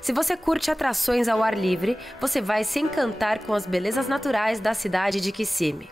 Se você curte atrações ao ar livre, você vai se encantar com as belezas naturais da cidade de Kissimmee.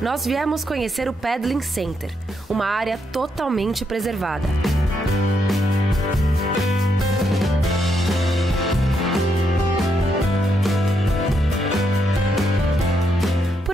Nós viemos conhecer o Paddling Center, uma área totalmente preservada.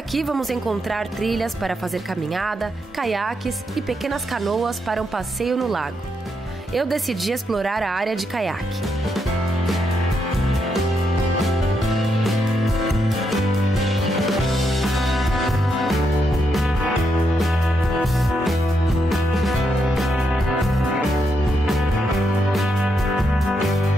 Aqui vamos encontrar trilhas para fazer caminhada, caiaques e pequenas canoas para um passeio no lago. Eu decidi explorar a área de caiaque.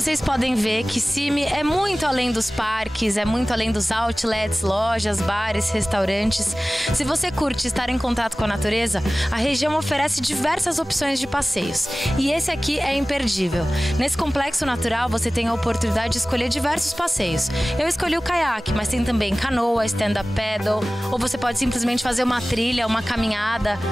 Vocês podem ver que Simi é muito além dos parques, é muito além dos outlets, lojas, bares, restaurantes. Se você curte estar em contato com a natureza, a região oferece diversas opções de passeios. E esse aqui é imperdível. Nesse complexo natural, você tem a oportunidade de escolher diversos passeios. Eu escolhi o caiaque, mas tem também canoa, stand-up paddle, ou você pode simplesmente fazer uma trilha, uma caminhada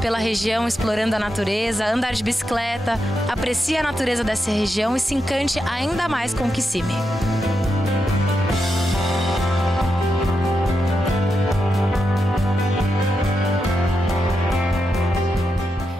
pela região explorando a natureza, andar de bicicleta. Aprecie a natureza dessa região e se encante ainda ainda mais com Kissimmee.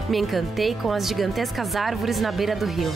Me encantei com as gigantescas árvores na beira do rio.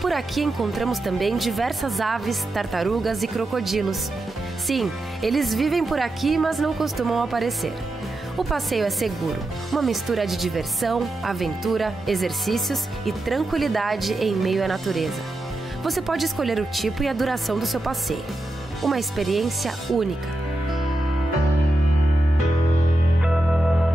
Por aqui encontramos também diversas aves, tartarugas e crocodilos. Sim, eles vivem por aqui, mas não costumam aparecer. O passeio é seguro, uma mistura de diversão, aventura, exercícios e tranquilidade em meio à natureza. Você pode escolher o tipo e a duração do seu passeio. Uma experiência única.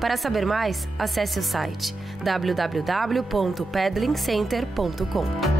Para saber mais, acesse o site www.pedlingcenter.com.